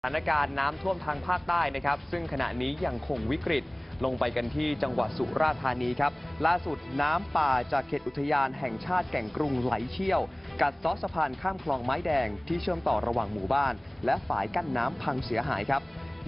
สถานการณ์น้ำท่วมทางภาคใต้นะครับ ซึ่งขณะนี้ยังคงวิกฤตลงไปกันที่จังหวัดสุราษฎร์ธานีครับ ล่าสุดน้ำป่าจากเขตอุทยานแห่งชาติแก่งกรุงไหลเชี่ยว กัดซาะสะพานข้ามคลองไม้แดงที่เชื่อมต่อระหว่างหมู่บ้าน และฝายกั้นน้ำพังเสียหายครับ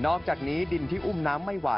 นอกจากนี้ดินที่อุ้มน้ำไม่ไหว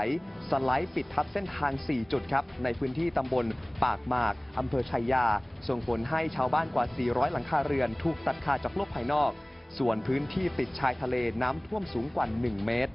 สไลด์ปิดทับเส้นทาง 4 จุดครับ ในพื้นที่ตำบลปากหมากอำเภอชัยยา ส่งผลให้ชาวบ้านกว่า 400 หลังคาเรือน ถูกตัดขาดจากโลกภายนอก ส่วนพื้นที่ติดชายทะเลน้ำท่วมสูงกว่า 1 เมตร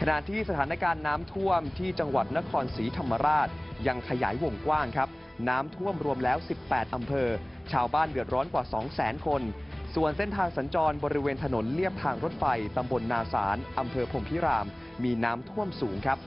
ขณะที่สถานการณ์น้ำท่วมที่จังหวัดนครศรีธรรมราช ยังขยายวงกว้างครับ น้ำท่วมรวมแล้ว 18 อำเภอ ชาวบ้านเดือดร้อนกว่า 200,000 คน ส่วนเส้นทางสัญจรบริเวณถนนเลียบทางรถไฟตำบลนาสารอำเภอพรมพิราม มีน้ำท่วมสูงครับ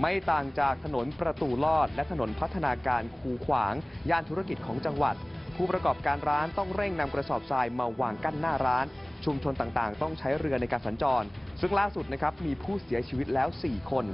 ไม่ต่างจากถนนประตูลอดและถนนพัฒนาการคูขวาง ย่านธุรกิจของจังหวัด ผู้ประกอบการร้านต้องเร่งนำกระสอบทรายมาวางกั้นหน้าร้าน ชุมชนต่างๆ ต้องใช้เรือในการสัญจร ซึ่งล่าสุดนะครับมีผู้เสียชีวิตแล้ว 4 คน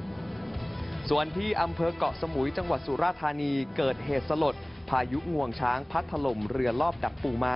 ส่วนที่อำเภอเกาะสมุยจังหวัดสุราษฎร์ธานีเกิดเหตุสลดพายุงวงช้างพัดถล่มเรือลอบดักปูม้า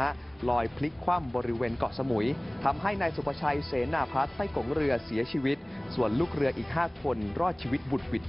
ลอยพลิกคว่ำบริเวณเกาะสมุยทำให้นายสุภชัยเสนาพัฒน์ใต้กงเรือเสียชีวิต ส่วนลูกเรืออีก 5 คนรอดชีวิตบุดวิด